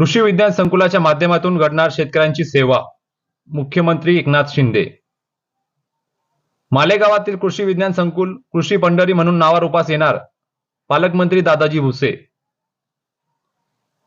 कृषी विज्ञान संकुलाच्या माध्यमातून घडणार शेतकऱ्यांची सेवा. मुख्यमंत्री एकनाथ शिंदे. मालेगावातील कृषी विज्ञान संकुल कृषी पंढरी म्हणून नावारूपास येणार. पालकमंत्री दादाजी भुसे.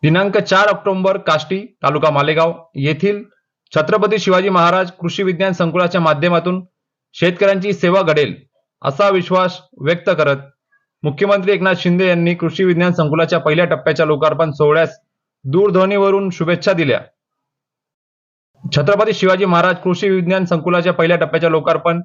दिनांक चार ऑक्टोबर काष्टी तालुका मालेगाव येथील छत्रपती शिवाजी महाराज कृषी विज्ञान संकुलाच्या माध्यमातून शेतकऱ्यांची सेवा घडेल असा विश्वास व्यक्त करत मुख्यमंत्री एकनाथ शिंदे यांनी कृषी विज्ञान संकुलाच्या पहिल्या टप्प्याच्या लोकार्पण सोहळ्यास दूरध्वनीवरून शुभेच्छा दिल्या. छत्रपती शिवाजी महाराज कृषी विज्ञान संकुलाच्या पहिल्या टप्प्याच्या लोकार्पण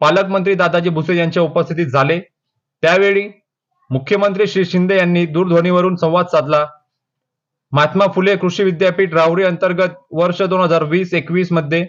पालकमंत्री दादाजी भुसे यांच्या उपस्थितीत झाले. त्यावेळी मुख्यमंत्री श्री शिंदे यांनी दूरध्वनीवरून संवाद साधला. महात्मा फुले कृषी विद्यापीठ राहुरी अंतर्गत वर्ष दोन हजार वीस एकवीसमध्ये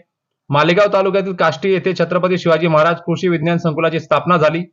मालेगाव तालुक्यातील काष्टी येथे छत्रपती शिवाजी महाराज कृषी विज्ञान संकुलाची स्थापना झाली.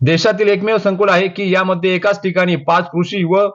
देशातील एकमेव संकुल आहे की यामध्ये एकाच ठिकाणी पाच कृषी व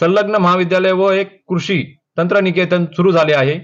संलग्न महाविद्यालय व एक कृषी तंत्रनिकेतन सुरू झाले आहे.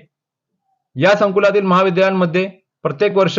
या संकुलातील महाविद्यालयांमध्ये प्रत्येक वर्ष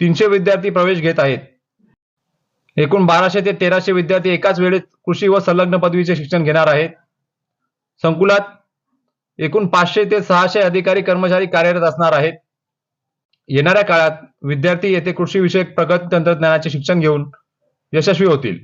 तीनशे विद्यार्थी प्रवेश घेत आहेत. एकूण बाराशे ते तेराशे विद्यार्थी एकाच वेळेत कृषी व संलग्न पदवीचे शिक्षण घेणार आहेत. संकुलात एकूण पाचशे ते सहाशे अधिकारी कर्मचारी कार्यरत असणार आहेत. येणाऱ्या काळात विद्यार्थी येथे कृषी विषयक प्रगत तंत्रज्ञानाचे शिक्षण घेऊन यशस्वी होतील.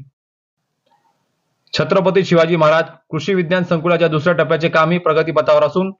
छत्रपती शिवाजी महाराज कृषी विज्ञान संकुलाच्या दुसऱ्या टप्प्याचे कामही प्रगतीपथावर असून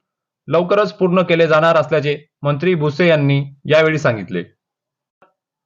लवकरच पूर्ण केले जाणार असल्याचे मंत्री भुसे यांनी यावेळी सांगितले.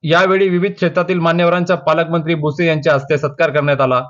यावेळी विविध क्षेत्रातील मान्यवरांचा पालकमंत्री भुसे यांच्या हस्ते सत्कार करण्यात आला.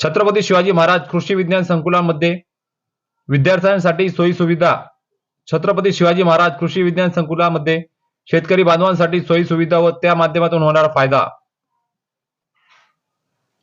छत्रपती शिवाजी महाराज कृषी विज्ञान संकुलामध्ये विद्यार्थ्यांसाठी सोयी सुविधा छत्रपती शिवाजी महाराज कृषी विज्ञान संकुलामध्ये शेतकरी बांधवांसाठी सोयी सुविधा व त्या माध्यमातून होणारा फायदा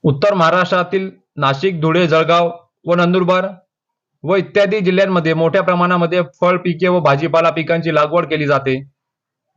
उत्तर महाराष्ट्रातील नाशिक धुळे जळगाव व नंदुरबार व इत्यादी जिल्ह्यांमध्ये मोठ्या प्रमाणामध्ये फळ पिके व भाजीपाला पिकांची लागवड केली जाते.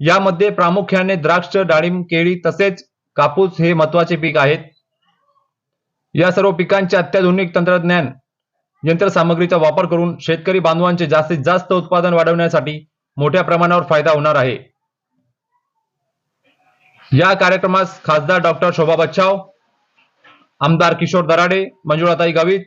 यामध्ये प्रामुख्याने द्राक्ष डाळिंब केळी तसेच कापूस हे महत्त्वाचे पीक आहेत. या सर्व पिकांचे अत्याधुनिक तंत्रज्ञान यंत्रसामग्रीचा वापर करून शेतकरी बांधवांचे जास्तीत जास्त उत्पादन वाढवण्यासाठी मोठ्या प्रमाणावर फायदा होणार आहे. या कार्यक्रमास खासदार डॉक्टर शोभा बच्छाव आमदार किशोर दराडे मंजुळाताई गावित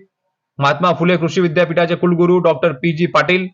महात्मा फुले कृषी विद्यापीठाचे कुलगुरू doctor P G Patil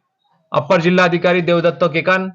upper जिल्हाधिकारी देवदत्त केकान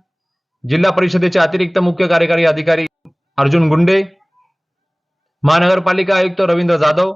जिल्हा परिषदेचे अतिरिक्त मुख्य कार्यकारी अधिकारी अर्जुन गुंडे महानगरपालिका आयुक्त रवींद्र जाधव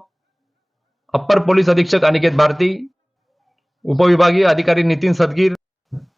अप्पर पोलीस अधीक्षक अनिकेत भारती उपविभागीय अधिकारी नितीन सदगीर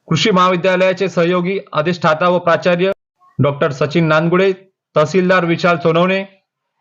कृषी महाविद्यालयाचे सहयोगी अधिष्ठाता व प्राचार्य डॉक्टर सचिन नानगुडे तहसीलदार विशाल सोनवणे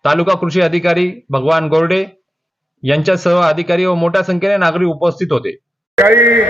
तालुका कृषी अधिकारी भगवान गोरडे यांच्यासह अधिकारी व मोठ्या संख्येने नागरिक उपस्थित होते. काही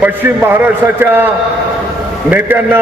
पश्चिम महाराष्ट्राच्या नेत्यांना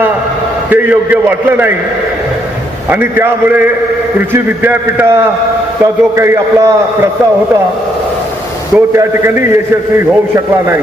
ते योग्य वाटलं नाही. आणि त्यामुळे कृषी विद्यापीठाचा जो काही आपला प्रस्ताव होता तो त्या ठिकाणी यशस्वी होऊ शकला नाही.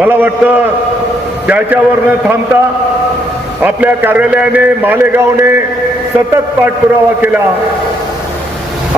मला वाटतं त्याच्यावर न थांबता आपल्या कार्यालयाने मालेगावने सतत पाठपुरावा केला.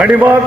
आणि मग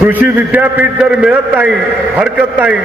कृषी विद्यापीठ जर मिळत नाही हरकत नाही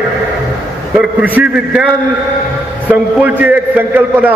तर कृषी विज्ञान संकुलची एक संकल्पना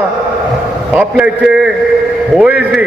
आपल्या इथे ओएसडी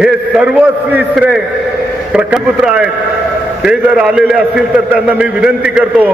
हे सर्वस्वी स्त्रे प्रकल्पपुत्र आहेत. ते जर आलेले असतील तर त्यांना मी विनंती करतो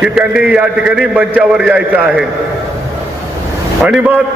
की त्यांनी या ठिकाणी मंचावर यायचं आहे. आणि मग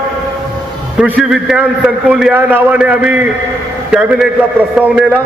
कृषी विज्ञान संकुल या नावाने आम्ही कॅबिनेटला प्रस्ताव नेला.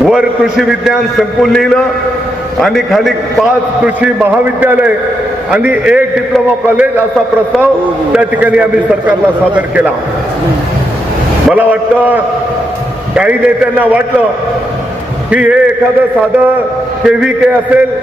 वर कृषी विज्ञान संकुल लिहिलं आणि खाली पाच कृषी महाविद्यालय आणि एक डिप्लोमा कॉलेज असा प्रस्ताव त्या ठिकाणी आम्ही सरकारला सादर केला. मला वाटतं काही नेत्यांना वाटलं की हे एखादं साधं के व्ही के असेल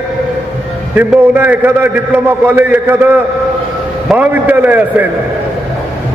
किंबहुना एखादा डिप्लोमा कॉलेज एखादं महाविद्यालय असेल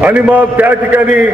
आणि मग त्या ठिकाणी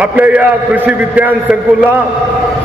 आपल्या या कृषी विज्ञान संकुलला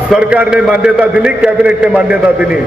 सरकारने मान्यता दिली कॅबिनेटने मान्यता दिली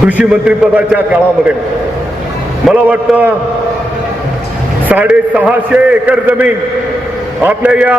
कृषी मंत्रीपदाच्या काळामध्ये. मला वाटतं साडेसहाशे एकर जमीन आपल्या या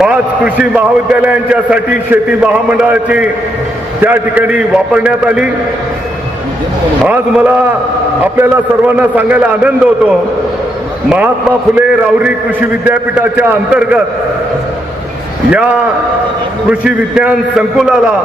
पाच कृषी महाविद्यालयांच्यासाठी शेती महामंडळाची त्या ठिकाणी वापरण्यात आली. आज मला आपल्याला सर्वांना सांगायला आनंद होतो. महात्मा फुले रावरी कृषी विद्यापीठाच्या अंतर्गत या कृषी विज्ञान संकुलाला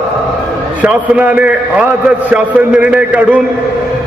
शासनाने आजच शासन निर्णय काढून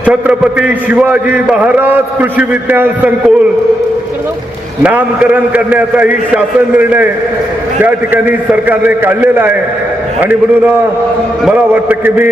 छत्रपती शिवाजी महाराज कृषी विज्ञान संकुल नामकरण करण्याचाही शासन निर्णय त्या ठिकाणी सरकारने काढलेला आहे. आणि म्हणून मला वाटतं की मी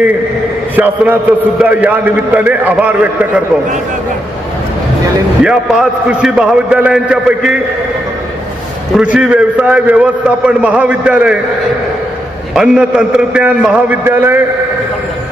शासनाचं सुद्धा या निमित्ताने आभार व्यक्त करतो. या पाच कृषी महाविद्यालयांच्या पैकी कृषी व्यवसाय व्यवस्थापन महाविद्यालय अन्न तंत्रज्ञान महाविद्यालय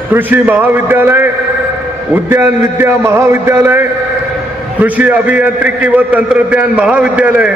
कृषी महाविद्यालय उद्यान विद्या महाविद्यालय कृषी अभियांत्रिकी व तंत्रज्ञान महाविद्यालय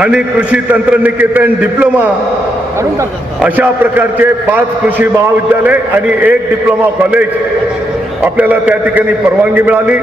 आणि कृषी तंत्रनिकेतन डिप्लोमा अशा प्रकारचे पाच कृषी महाविद्यालय आणि एक डिप्लोमा कॉलेज. आपल्याला त्या ठिकाणी परवानगी मिळाली.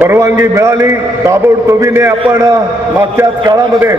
परवानगी मिळाली. ताबडतोबीने आपण मागच्याच काळामध्ये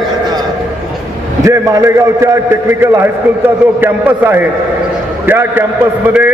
जे मालेगावच्या टेक्निकल हायस्कूलचा जो कॅम्पस आहे त्या कॅम्पसमध्ये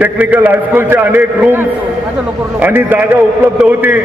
टेक्निकल हायस्कूलच्या अनेक रूम्स आणि जागा उपलब्ध होती.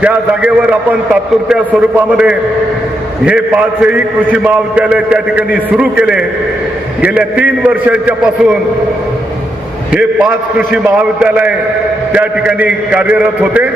त्या जागेवर आपण तात्पुरत्या स्वरूपामध्ये हे पाचही कृषी महाविद्यालय त्या ठिकाणी सुरू केले. गेल्या तीन वर्षांच्या पासून हे पाच कृषी महाविद्यालय त्या ठिकाणी कार्यरत होते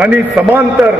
आणि समांतर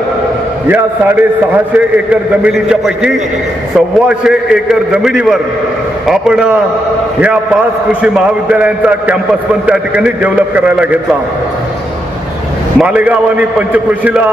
या साडेसहाशे एकर जमिनीच्या पैकी सव्वाशे एकर जमिनीवर आपण या ह्या पाच कृषी महाविद्यालयांचा कॅम्पस पण त्या ठिकाणी डेव्हलप करायला घेतला. मालेगाव आणि पंचकृषीला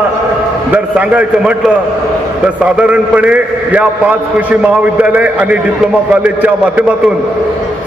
जर सांगायचं म्हटलं तर साधारणपणे या पाच कृषी महाविद्यालय आणि डिप्लोमा कॉलेजच्या माध्यमातून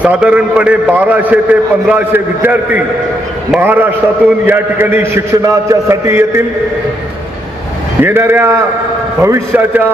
साधारणपणे बाराशे ते पंधराशे विद्यार्थी महाराष्ट्रातून या ठिकाणी शिक्षणाच्या साठी येतील. येणाऱ्या भविष्याच्या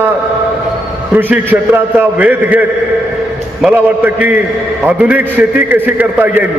कृषी क्षेत्राचा वेध घेत मला वाटतं की आधुनिक शेती कशी करता येईल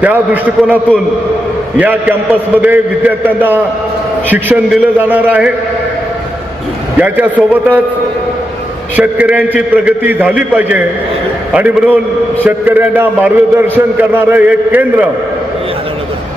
त्या दृष्टिकोनातून या कॅम्पसमध्ये विद्यार्थ्यांना शिक्षण दिलं जाणार आहे. याच्यासोबतच शेतकऱ्यांची प्रगती झाली पाहिजे. आणि म्हणून शेतकऱ्यांना मार्गदर्शन करणारं एक केंद्र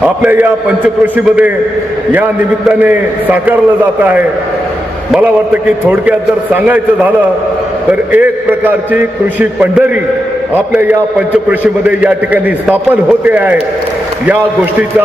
आपल्या या पंचक्रोशीमध्ये या निमित्ताने साकारलं जात आहे. मला वाटतं की थोडक्यात जर सांगायचं झालं तर एक प्रकारची कृषी पंढरी आपल्या या पंचकृषीमध्ये या ठिकाणी स्थापन होते आहे. या गोष्टीचा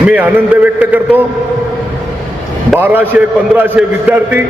मी आनंद व्यक्त करतो. बाराशे पंधराशे विद्यार्थी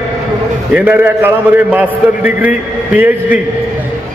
येणाऱ्या काळामध्ये master degree P H D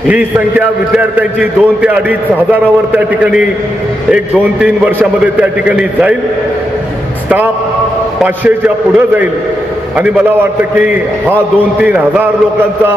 ही संख्या विद्यार्थ्यांची दोन ते अडीच हजारावर त्या ठिकाणी एक दोन तीन वर्षामध्ये त्या ठिकाणी जाईल. स्टाफ पाचशेच्या पुढं जाईल. आणि मला वाटतं की हा दोन तीन हजार लोकांचा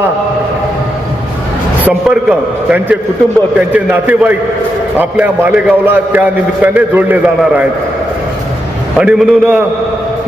संपर्क त्यांचे कुटुंब त्यांचे नातेवाईक आपल्या मालेगावला त्या निमित्ताने जोडले जाणार आहेत. आणि म्हणून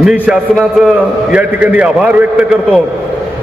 मी शासनाचं या ठिकाणी आभार व्यक्त करतो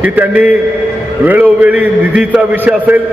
की त्यांनी वेळोवेळी निधीचा विषय असेल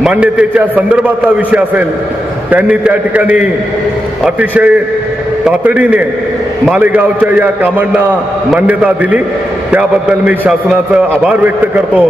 मान्यतेच्या संदर्भातला विषय असेल त्यांनी त्या ठिकाणी अतिशय तातडीने मालेगावच्या या कामांना मान्यता दिली. त्याबद्दल मी शासनाचं आभार व्यक्त करतो.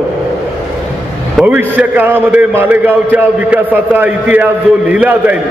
भविष्य काळामध्ये मालेगावच्या विकासाचा इतिहास जो लिहिला जाईल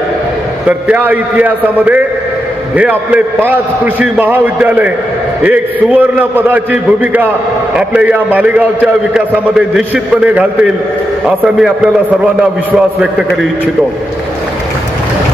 तर त्या इतिहासामध्ये हे आपले पाच कृषी महाविद्यालय एक सुवर्ण पदाची भूमिका आपल्या या मालेगावच्या विकासामध्ये निश्चितपणे घालतील असा मी आपल्याला सर्वांना विश्वास व्यक्त करू इच्छितो.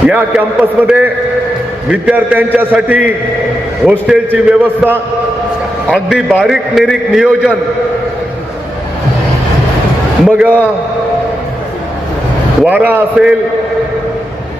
या कॅम्पसमध्ये विद्यार्थ्यांच्यासाठी हॉस्टेलची व्यवस्था अगदी बारीक निरीक नियोजन मग वारा असेल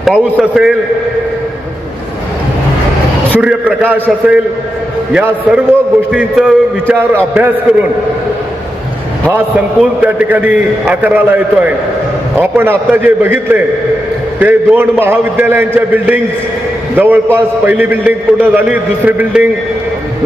पाऊस असेल सूर्यप्रकाश असेल या सर्व गोष्टींचा विचार अभ्यास करून हा संकुल त्या ठिकाणी आकाराला येतोय. आपण आता जे बघितले ते दोन महाविद्यालयांच्या बिल्डिंग जवळपास पहिली बिल्डिंग पूर्ण झाली दुसरी बिल्डिंग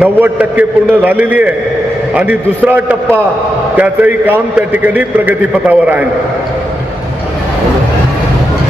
नव्वद टक्के पूर्ण झालेली आहे. आणि दुसरा टप्पा त्याचंही काम त्या ठिकाणी प्रगतीपथावर आहे.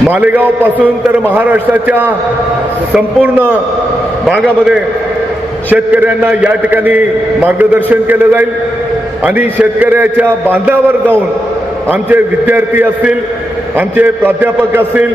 मालेगावपासून तर महाराष्ट्राच्या संपूर्ण भागामध्ये शेतकऱ्यांना या ठिकाणी मार्गदर्शन केलं जाईल आणि शेतकऱ्याच्या बांधावर जाऊन आमचे विद्यार्थी असतील आमचे प्राध्यापक असतील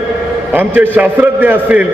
आमचे शास्त्रज्ञ असतील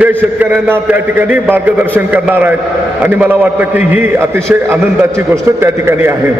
ते शेतकऱ्यांना त्या ठिकाणी मार्गदर्शन करणार आहेत. आणि मला वाटतं की ही अतिशय आनंदाची गोष्ट त्या ठिकाणी आहे.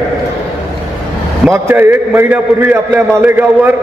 मागच्या एक महिन्यापूर्वी आपल्या मालेगाववर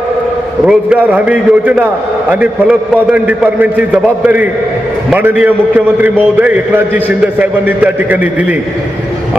रोजगार हमी योजना आणि फलोत्पादन डिपार्टमेंटची जबाबदारी माननीय मुख्यमंत्री महोदय एकनाथजी शिंदे साहेबांनी त्या ठिकाणी दिली.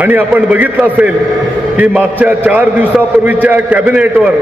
आणि आपण बघितलं असेल की मागच्या चार दिवसापूर्वीच्या कॅबिनेटवर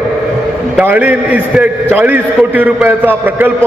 डाळिंब इस्टेट चाळीस कोटी रुपयाचा प्रकल्प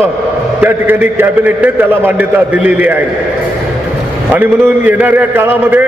त्या ठिकाणी कॅबिनेटने त्याला मान्यता दिलेली आहे. आणि म्हणून येणाऱ्या काळामध्ये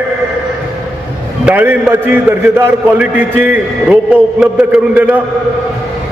डाळिंबाची दर्जेदार क्वालिटीची रोपं उपलब्ध करून देणं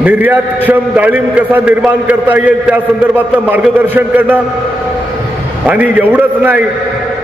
निर्यातक्षम डाळिंब कसा निर्माण करता येईल त्या संदर्भातलं मार्गदर्शन करणं आणि एवढंच नाही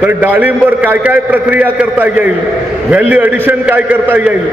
तर डाळिंबवर काय काय प्रक्रिया करता येईल? व्हॅल्यू ॲडिशन काय करता येईल?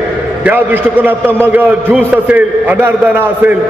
त्या दृष्टिकोनातनं मग ज्यूस असेल अनारदाना असेल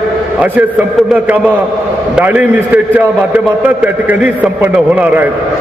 असे संपूर्ण कामं डाळिंब इस्टेटच्या माध्यमातून त्या ठिकाणी संपन्न होणार आहेत.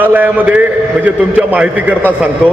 मंत्रालयामध्ये म्हणजे तुमच्या माहितीकरता सांगतो.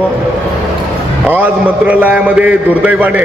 आज मंत्रालयामध्ये दुर्दैवाने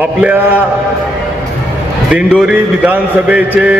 आपल्या दिंडोरी विधानसभेचे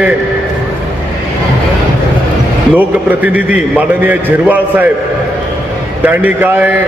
लोकप्रतिनिधी माननीय झिरवाळ साहेब त्यांनी काय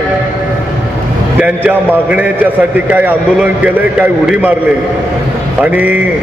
त्यांच्या मागण्याच्यासाठी काय आंदोलन केलंय काय उडी मारले? आणि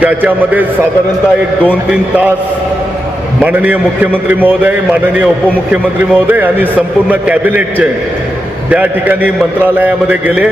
त्याच्यामध्ये साधारणतः एक दोन तीन तास माननीय मुख्यमंत्री महोदय माननीय उपमुख्यमंत्री महोदय आणि संपूर्ण कॅबिनेटचे त्या ठिकाणी मंत्रालयामध्ये गेले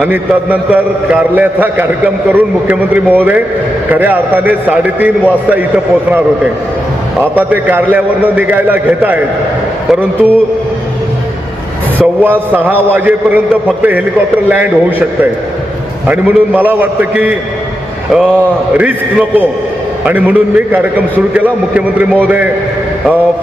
आणि तदनंतर कारल्याचा कार्यक्रम करून मुख्यमंत्री महोदय खऱ्या अर्थाने साडेतीन वाजता इथं पोहोचणार होते. आता ते कारल्यावरनं निघायला घेत आहेत परंतु सव्वा सहा वाजेपर्यंत फक्त हेलिकॉप्टर लँड होऊ शकतंय. आणि म्हणून मला वाटतं की रिस्क नको. आणि म्हणून मी कार्यक्रम सुरू केला. मुख्यमंत्री महोदय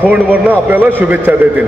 फोनवरनं आपल्याला शुभेच्छा देतील.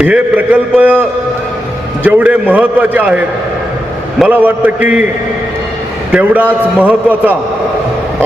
हे प्रकल्प जेवढे महत्त्वाचे आहेत मला वाटतं की तेवढाच महत्त्वाचा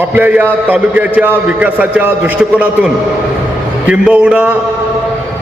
आपल्या या तालुक्याच्या विकासाच्या दृष्टिकोनातून. किंबहुना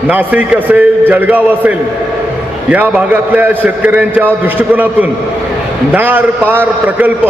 नाशिक असेल जळगाव असेल या भागातल्या शेतकऱ्यांच्या दृष्टिकोनातून नार पार प्रकल्प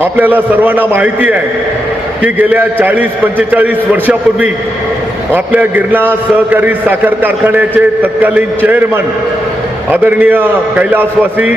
आपल्याला सर्वांना माहिती आहे की गेल्या चाळीस पंचेचाळीस वर्षापूर्वी आपल्या गिरणा सहकारी साखर कारखान्याचे तत्कालीन चेअरमन आदरणीय कैलासवासी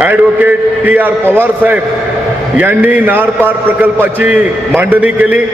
ॲडव्होकेट टी आर पवार साहेब यांनी नारपार प्रकल्पाची मांडणी केली.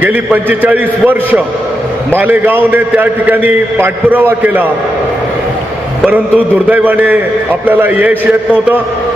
गेली पंचेचाळीस वर्ष मालेगावने त्या ठिकाणी पाठपुरावा केला. परंतु दुर्दैवाने आपल्याला यश येत नव्हतं.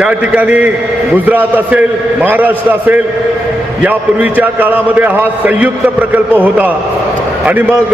त्या ठिकाणी गुजरात असेल महाराष्ट्र असेल यापूर्वीच्या काळामध्ये हा संयुक्त प्रकल्प होता. आणि मग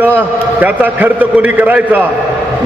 त्याचा खर्च कोणी करायचा?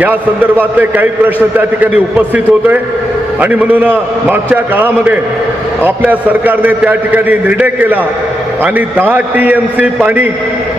या संदर्भातले काही प्रश्न त्या ठिकाणी उपस्थित होते. आणि म्हणून मागच्या काळामध्ये आपल्या सरकारने त्या ठिकाणी निर्णय केला. आणि दहा टी एम सी पाणी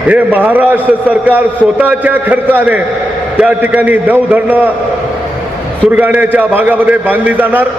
हे महाराष्ट्र सरकार स्वतःच्या खर्चाने त्या ठिकाणी नऊ धरणं सुरगाण्याच्या भागामध्ये बांधली जाणार.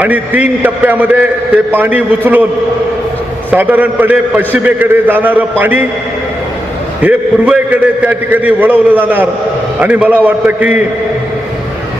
आणि तीन टप्प्यामध्ये ते पाणी उचलून साधारणपणे पश्चिमेकडे जाणारं पाणी हे पूर्वेकडे त्या ठिकाणी वळवलं जाणार. आणि मला वाटतं की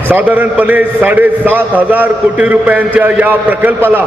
साधारणपणे साडेसात हजार कोटी रुपयांच्या या प्रकल्पाला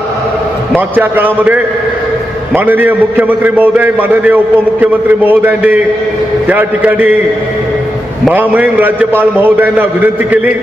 मागच्या काळामध्ये माननीय मुख्यमंत्री महोदय माननीय उपमुख्यमंत्री महोदयांनी त्या ठिकाणी महामहिम राज्यपाल महोदयांना विनंती केली.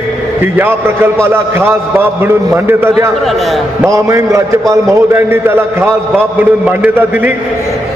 की या प्रकल्पाला खास बाब म्हणून मान्यता द्या. महामहिम राज्यपाल महोदयांनी त्याला खास बाब म्हणून मान्यता दिली.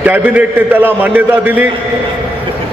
कॅबिनेटने त्याला मान्यता दिली.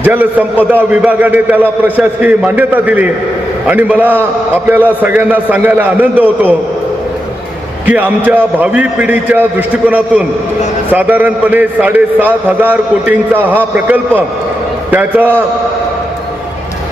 जलसंपदा विभागाने त्याला प्रशासकीय मान्यता दिली. आणि मला आपल्याला सगळ्यांना सांगायला आनंद होतो की आमच्या भावी पिढीच्या दृष्टिकोनातून साधारणपणे साडेसात हजार कोटींचा हा प्रकल्प त्याचा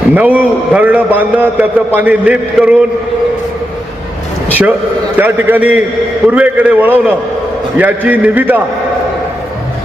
नऊ धरणं बांधणं त्याचं पाणी लिफ्ट करून श त्या ठिकाणी पूर्वेकडे वळवणं याची निविदा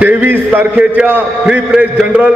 तेवीस तारखेच्या free press journal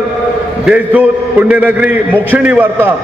Deshdoot Punyanagari मोक्षिणी वार्ता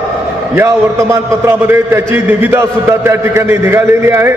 या वर्तमानपत्रामध्ये त्याची निविदा सुद्धा त्या ठिकाणी निघालेली आहे.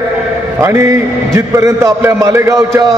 आणि जिथपर्यंत आपल्या मालेगावच्या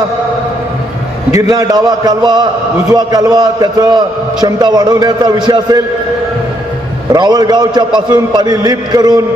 गिरणा डावा कालवा उजवा कालवा त्याचं क्षमता वाढवण्याचा विषय असेल रावळगावच्या पासून पाणी लिफ्ट करून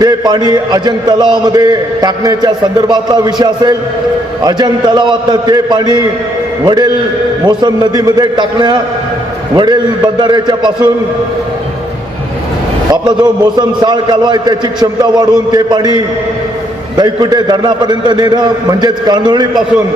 ते पाणी अजंग तलावामध्ये टाकण्याच्या संदर्भातला विषय असेल. अजंग तलावातनं ते पाणी वडेल मोसम नदीमध्ये टाकण्या वडेल बंधाऱ्याच्या पासून आपला जो मोसम साळ कालवा आहे त्याची क्षमता वाढवून ते पाणी दैकुटे धरणापर्यंत नेणं म्हणजेच कांदोळीपासून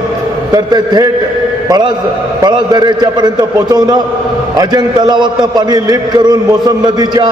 तर ते थेट पळास पळास दर्याच्या पर्यंत पोहोचवणं अजंग तलावातनं पाणी लिफ्ट करून मोसम नदीच्या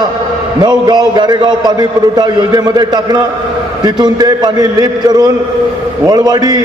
नऊ गाव गारेगाव पाणी पुरवठा योजनेमध्ये टाकणं. तिथून ते पाणी लिफ्ट करून वळवाडी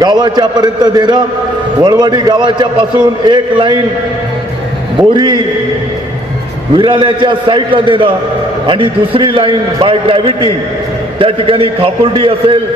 गावाच्या पर्यंत देणं वळवाडी गावाच्या पासून एक लाईन बोरी विराण्याच्या साईडला देणं आणि दुसरी लाईन बाय ग्रॅव्हिटी त्या ठिकाणी खाकुर्डी असेल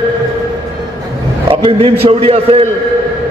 आपली निमशेवडी असेल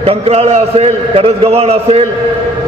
कंकराळा असेल करजगव्हाण असेल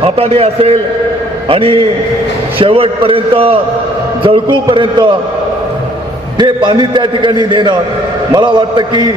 हाताने असेल आणि शेवटपर्यंत जळकूपर्यंत ते पाणी त्या ठिकाणी नेणं मला वाटतं की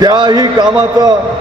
त्याही कामाचं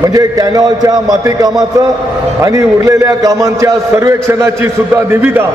म्हणजे कॅनॉलच्या माती कामाचं आणि उरलेल्या कामांच्या सर्वेक्षणाची सुद्धा निविदा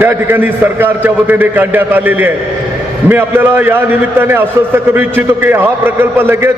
त्या ठिकाणी सरकारच्या वतीने काढण्यात आलेली आहे. मी आपल्याला या निमित्ताने अस्वस्थ करू इच्छितो की हा प्रकल्प लगेच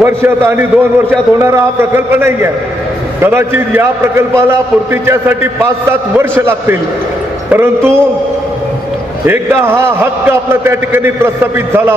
वर्षात आणि दोन वर्षात होणारा हा प्रकल्प नाही आहे कदाचित या प्रकल्पाला पूर्तीच्यासाठी पाच सात वर्ष लागतील. परंतु एकदा हा हक्क आपला त्या ठिकाणी प्रस्थापित झाला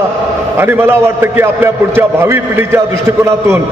आणि मला वाटतं की आपल्या पुढच्या भावी पिढीच्या दृष्टिकोनातून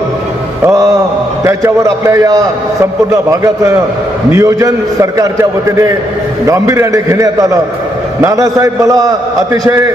त्याच्यावर आपल्या या संपूर्ण भागाचं नियोजन सरकारच्या वतीने गांभीर्याने घेण्यात आलं. नानासाहेब मला अतिशय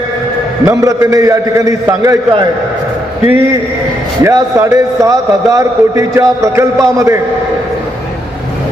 नम्रतेने या ठिकाणी सांगायचं आहे की या साडेसात हजार कोटीच्या प्रकल्पामध्ये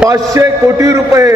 पाचशे कोटी रुपये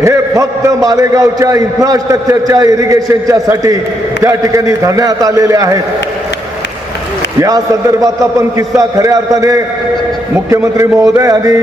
हे फक्त मालेगावच्या इन्फ्रास्ट्रक्चरच्या इरिगेशनच्या साठी त्या ठिकाणी धरण्यात आलेले आहेत. या संदर्भातला पण किस्सा खऱ्या अर्थाने मुख्यमंत्री महोदय आणि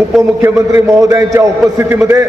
उपमुख्यमंत्री महोदयांच्या उपस्थितीमध्ये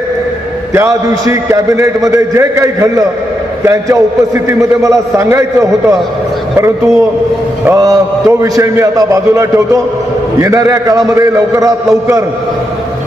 त्या दिवशी कॅबिनेटमध्ये जे काही घडलं त्यांच्या उपस्थितीमध्ये मला सांगायचं होतं परंतु तो विषय मी आता बाजूला ठेवतो. येणाऱ्या काळामध्ये लवकरात लवकर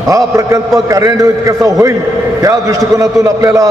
हा प्रकल्प कार्यान्वित कसा होईल त्या दृष्टिकोनातून आपल्याला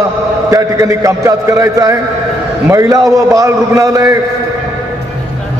त्या ठिकाणी कामकाज करायचं आहे. महिला व बाल रुग्णालय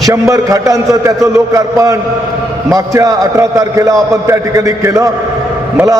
शंभर खाटांचं त्याचं लोकार्पण मागच्या अठरा तारखेला आपण त्या ठिकाणी केलं. मला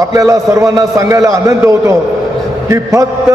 आपल्याला सर्वांना सांगायला आनंद होतो की फक्त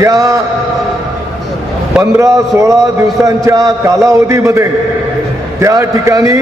या पंधरा सोळा दिवसांच्या कालावधीमध्ये त्या ठिकाणी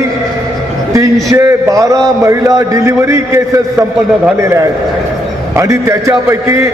तीनशे बारा महिला डिलिव्हरी केसेस संपन्न झालेल्या आहेत. आणि त्याच्यापैकी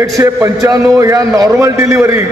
एकशे पंच्याण्णव ह्या नॉर्मल डिलिव्हरी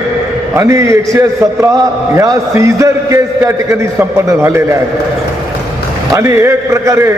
आणि एकशे सतरा ह्या सीझर केस त्या ठिकाणी संपन्न झालेल्या आहेत. आणि एक प्रकारे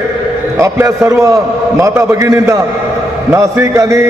आपल्या सर्व माता भगिनींना नाशिक आणि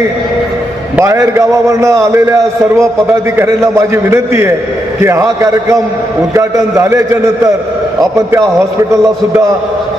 बाहेर गावावरनं आलेल्या सर्व पदाधिकाऱ्यांना माझी विनंती आहे की हा कार्यक्रम उद्घाटन झाल्याच्यानंतर आपण त्या हॉस्पिटलला सुद्धा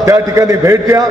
त्या ठिकाणी भेट द्या.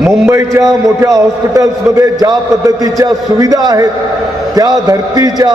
मुंबईच्या मोठ्या हॉस्पिटल्समध्ये ज्या पद्धतीच्या सुविधा आहेत त्या धर्तीच्या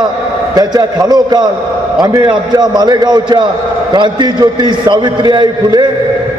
त्याच्या खालोखाल आम्ही आमच्या मालेगावच्या क्रांतीज्योती सावित्रीबाई फुले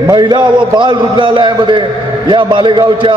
महिला व बाल रुग्णालयामध्ये या मालेगावच्या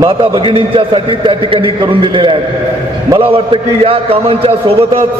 माता भगिनींच्यासाठी त्या ठिकाणी करून दिलेल्या आहेत. मला वाटतं की या कामांच्या सोबतच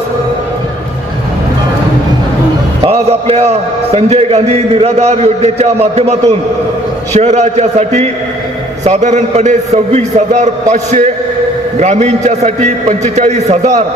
आज आपल्या संजय गांधी निराधार योजनेच्या माध्यमातून शहराच्या साठी साधारणपणे सव्वीस हजार पाचशे ग्रामीणच्यासाठी पंचेचाळीस हजार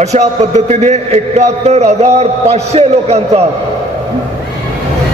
अशा पद्धतीने एकाहत्तर हजार पाचशे लोकांचा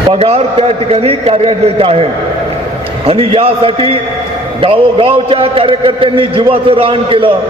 पगार त्या ठिकाणी कार्यान्वित आहे. आणि यासाठी गावोगावच्या कार्यकर्त्यांनी जीवाचं रान केलं.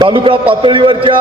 तालुका पातळीवरच्या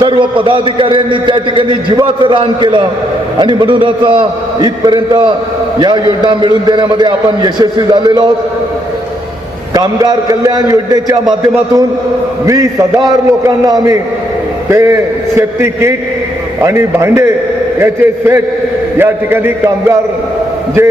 सर्व पदाधिकाऱ्यांनी त्या ठिकाणी जीवाचं रान केलं. आणि म्हणूनच इथपर्यंत या योजना मिळवून देण्यामध्ये आपण यशस्वी झालेलो आहोत. कामगार कल्याण योजनेच्या माध्यमातून वीस हजार लोकांना आम्ही ते सेफ्टी किट आणि भांडे याचे सेट या ठिकाणी कामगार जे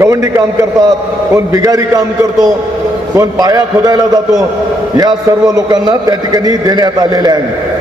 गवंडी काम करतात कोण बिगारी काम करतो कोण पाया खोदायला जातो या सर्व लोकांना त्या ठिकाणी देण्यात आलेल्या आहे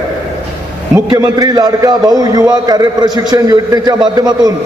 मुख्यमंत्री लाडका भाऊ युवा कार्यप्रशिक्षण योजनेच्या माध्यमातून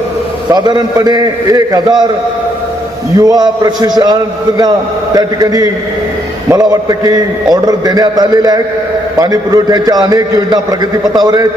साधारणपणे एक हजार युवा प्रशिक्षणार्थींना त्या ठिकाणी मला वाटतं की ऑर्डर देण्यात आलेल्या आहेत. पाणी पुरवठ्याच्या अनेक योजना प्रगतीपथावर आहेत.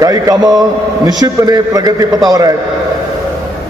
काही कामं निश्चितपणे प्रगतीपथावर आहेत.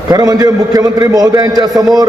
खरं म्हणजे मुख्यमंत्री महोदयांच्या समोर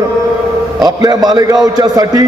आपल्या मालेगावच्या साठी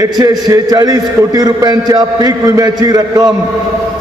एकशे शेहेचाळीस कोटी रुपयांच्या पीक विम्याची रक्कम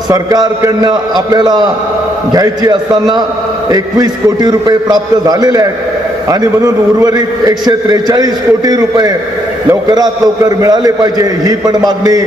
सरकारकडनं आपल्याला घ्यायची असताना एकवीस कोटी रुपये प्राप्त झालेले आहेत आणि म्हणून उर्वरित एकशे त्रेचाळीस कोटी रुपये लवकरात लवकर मिळाले पाहिजे ही पण मागणी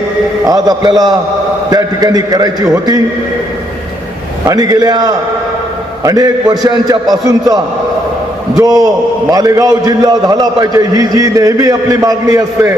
आज आपल्याला त्या ठिकाणी करायची होती. आणि गेल्या अनेक वर्षांच्या पासूनचा जो मालेगाव जिल्हा झाला पाहिजे ही जी नेहमी आपली मागणी असते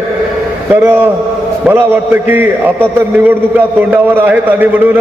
तर मला वाटतं की आता तर निवडणुका तोंडावर आहेत आणि म्हणून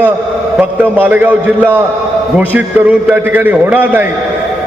फक्त मालेगाव जिल्हा घोषित करून त्या ठिकाणी होणार नाही.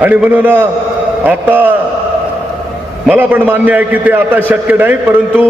आणि म्हणून आता मला पण मान्य आहे की ते आता शक्य नाही परंतु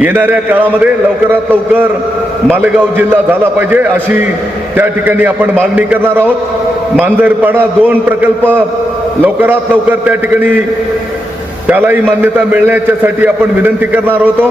येणाऱ्या काळामध्ये लवकरात लवकर मालेगाव जिल्हा झाला पाहिजे अशी त्या ठिकाणी आपण मागणी करणार आहोत. मांजरपाडा दोन प्रकल्प लवकरात लवकर त्या ठिकाणी त्यालाही मान्यता मिळण्याच्यासाठी आपण विनंती करणार होतो.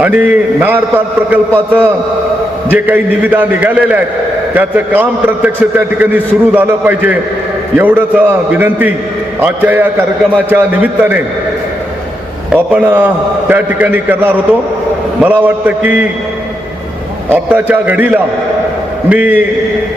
आणि नारपाट प्रकल्पाचं जे काही निविदा निघालेल्या आहेत त्याचं काम प्रत्यक्ष त्या ठिकाणी सुरू झालं पाहिजे एवढंच विनंती आजच्या या कार्यक्रमाच्या निमित्ताने आपण त्या ठिकाणी करणार होतो. मला वाटतं की आत्ताच्या घडीला मी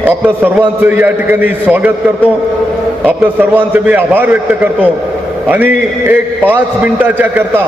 आपलं सर्वांचं या ठिकाणी स्वागत करतो. आपलं सर्वांचं मी आभार व्यक्त करतो. आणि एक पाच मिनिटाच्या करता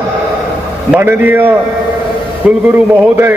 माननीय कुलगुरू महोदय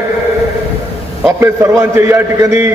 आपले सर्वांचे या ठिकाणी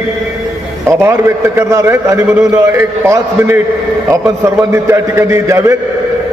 आभार व्यक्त करणार आहेत. आणि म्हणून एक पाच मिनिट आपण सर्वांनी त्या ठिकाणी द्यावेत.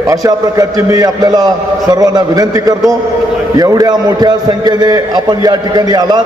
अशा प्रकारची मी आपल्याला सर्वांना विनंती करतो. एवढ्या मोठ्या संख्येने आपण या ठिकाणी आलात.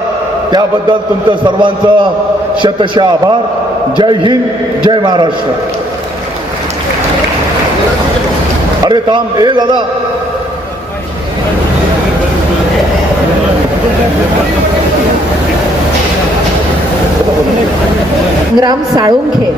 त्याबद्दल तुमचं सर्वांचं शतशः आभार. जय हिंद जय महाराष्ट्र. अरे थांब ए दादा. संग्राम साळुंखे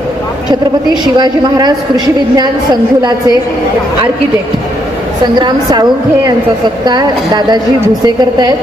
छत्रपती शिवाजी महाराज कृषी विज्ञान संकुलाचे आर्किटेक्ट. संग्राम साळुंखे यांचा सत्कार दादाजी भुसे करतायत.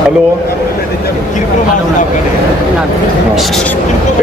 हॅलो.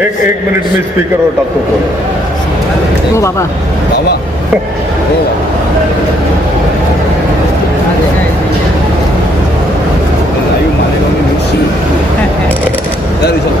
एक एक मिनिट मी स्पीकरवर टाकतो. फोन हो बाबा. 誰でしょう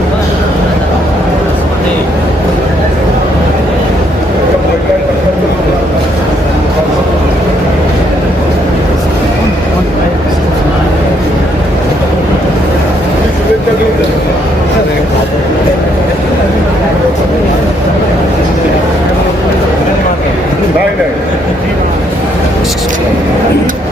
ないない。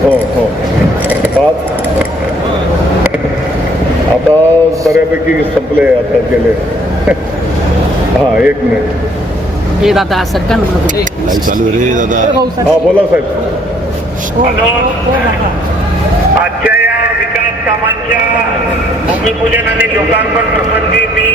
うんう。あ、あ。बऱ्यापैकी संपले आता गेले हा एक मिनिट। हे दादा सरकार चालू रे दादा। हा बोला साहेब आजच्या या विकास कामांच्या भूमिपूजन आणि लोकार्पण प्रसंगी मी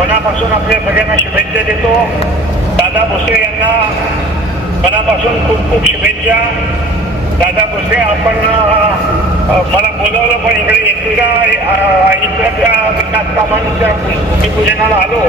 मनापासून आपल्या सगळ्यांना शुभेच्छा देतो. दादा भुसे यांना मनापासून खूप खूप शुभेच्छा. दादा भुसे आपण अ, मला बोलावलं पण इकडे एकदा इथल्या विकास कामांच्या भूमिपूजनाला आलो.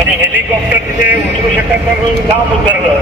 आणि हेलिकॉप्टर तिथे उतरू शकत नाही लांब उतरलं.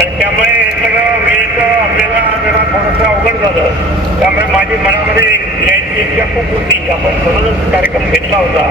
आणि त्यामुळे सगळं वेळेचं आपल्याला जरा थोडंसं अवघड झालं. झालं त्यामुळे माझी मनामध्ये यायची इच्छा खूप होती आपण म्हणूनच कार्यक्रम घेतला होता.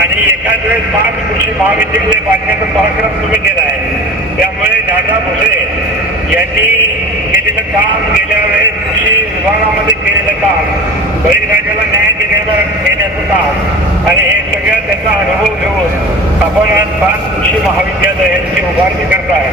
आणि एकाच वेळेस पाच कृषी महाविद्यालय बांधण्याचा कार्यक्रम तुम्ही केला आहे. त्यामुळे दादा भुसे यांनी केलेलं काम गेल्या वेळेस कृषी विभागामध्ये केलेलं काम बळीराजाला न्याय देण्याला देण्याचं काम. आणि हे सगळं त्याचा अनुभव घेऊन आपण आज पाच कृषी महाविद्यालयांची उभारणी आहे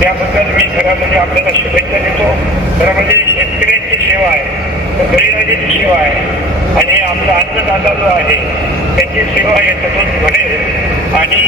त्याबद्दल मी खरं म्हणजे आपल्याला शुभेच्छा देतो. खरं म्हणजे शेतकऱ्यांची सेवा आहे तर बळीराजाची सेवा आहे. आणि आपला अन्नदाता जो आहे त्याची सेवा याच्यातून घडेल आणि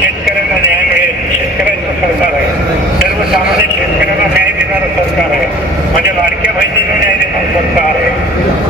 शेतकऱ्यांना न्याय मिळेल. शेतकऱ्यांचं सरकार आहे. सर्वसामान्य शेतकऱ्यांना न्याय देणारं सरकार आहे. म्हणजे लाडक्या बहिणीला न्याय देणारं सरकार आहे.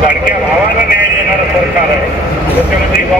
लाडक्या भावाला न्याय देणारं सरकार आहे. त्याच्यामध्ये युवा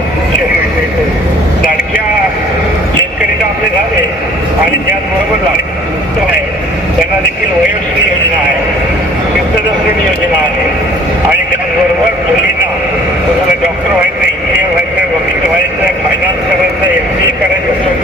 लाडक्या शेतकरी तर आपले झाले. आणि त्याचबरोबर लाडके आहे. त्यांना देखील वयोश्री योजना आहे. वृद्धदर्शन योजना आहे. आणि त्याचबरोबर मुलींना तुम्हाला डॉक्टर व्हायचं इंजिनियर व्हायचं वकील व्हायचं फायनान्स करायचं एम बी ए करायचं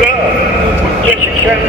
उच्च शिक्षण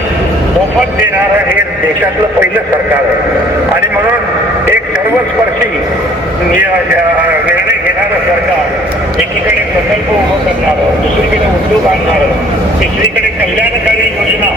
मोफत देणारं हे देशातलं पहिलं सरकार आहे. आणि म्हणून एक सर्वस्पर्शी नि- निर्णय घेणारं सरकार एकीकडे प्रकल्प उभं करणारं दुसरीकडे उद्योग आणणारं तिसरीकडे कल्याणकारी योजना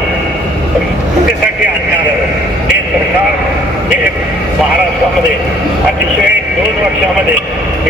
जनतेसाठी आणणारं हे सरकार हे महाराष्ट्रामध्ये अतिशय दोन वर्षामध्ये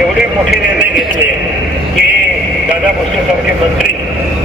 एवढे मोठे निर्णय घेतले की दादा भुसेसारखे मंत्री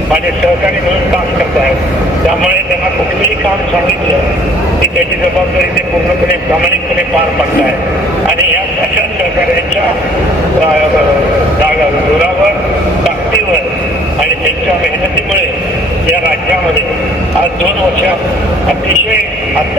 माझे सहकारी म्हणून काम करत आहेत. त्यामुळे त्यांना कुठलेही काम सांगितलं की त्याची जबाबदारी ते पूर्णपणे प्रामाणिकपणे पार पाडतायत. आणि या अशा सहकार्यांच्या जागा जोरावर ताकदीवर आणि त्यांच्या मेहनतीमुळे या राज्यामध्ये आज दोन वर्षात अतिशय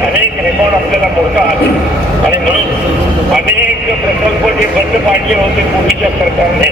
अनेक रेकॉर्ड आपल्याला मोडता आले आणि म्हणून अनेक प्रकल्प जे बंद पाडले होते पूर्वीच्या सरकारने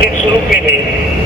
ते सुरू केले.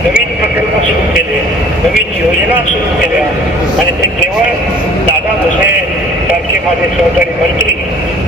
नवीन प्रकल्प सुरू केले नवीन योजना सुरू केल्या आणि ते केवळ दादा भुसे सारखे माझे सहकारी मंत्री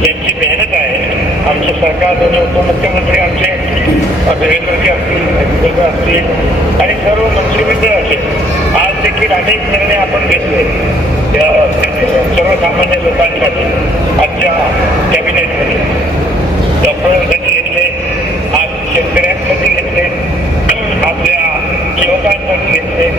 यांची मेहनत आहे. आमचे सरकार दोन्ही उपमुख्यमंत्री आमचे अ, देवेंद्रजी असतील असतील आणि सर्व मंत्रिमंडळ असेल आज देखील अनेक निर्णय आपण घेतले. सर्वसामान्य लोकांसाठी आजच्या कॅबिनेटमध्ये. डॉक्टर घेतले आज शेतकऱ्यांसाठी घेतले आपल्या युवकांसाठी घेतले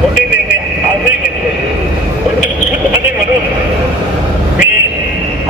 मोठे निर्णय आजही घेतले आणि म्हणून मी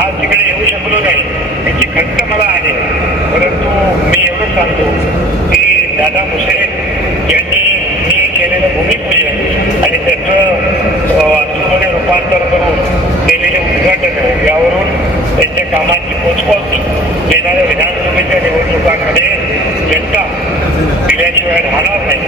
आज तिकडे येऊ शकलो त्याची खंत मला आहे. परंतु मी एवढं सांगतो की दादा भुसे यांनी मी केलेलं भूमिपूजन आणि त्याचं वास्तूमध्ये रूपांतर करून केलेले उद्घाटन यावरून त्यांच्या कामाची पोचपोच येणाऱ्या विधानसभेच्या निवडणुकांमध्ये जनता दिल्याशिवाय राहणार नाही.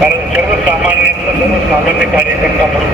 कारण सर्वसामान्यांचा सर्वसामान्य कार्यकर्ता म्हणून.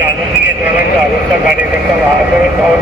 आनंदी केंद्राचा आवडता कार्यकर्ता महाराष्ट्रावर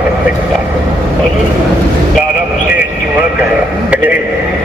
दादा भुसे यांची ओळख आहे म्हणजे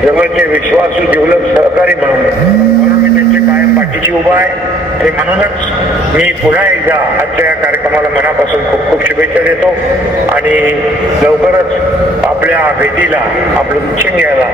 जवळचे विश्वासू जिवलग सहकारी म्हणून म्हणून मी त्यांच्या कायम पाठीशी उभा आहे. आणि म्हणूनच मी पुन्हा एकदा आजच्या या कार्यक्रमाला मनापासून खूप खूप शुभेच्छा देतो आणि लवकरच आपल्या भेटीला आपलं मिशन घ्यायला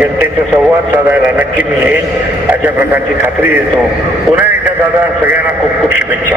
जनतेचा संवाद साधायला नक्की मी येईल अशा प्रकारची खात्री देतो. पुन्हा एकदा दादा सगळ्यांना खूप खूप शुभेच्छा.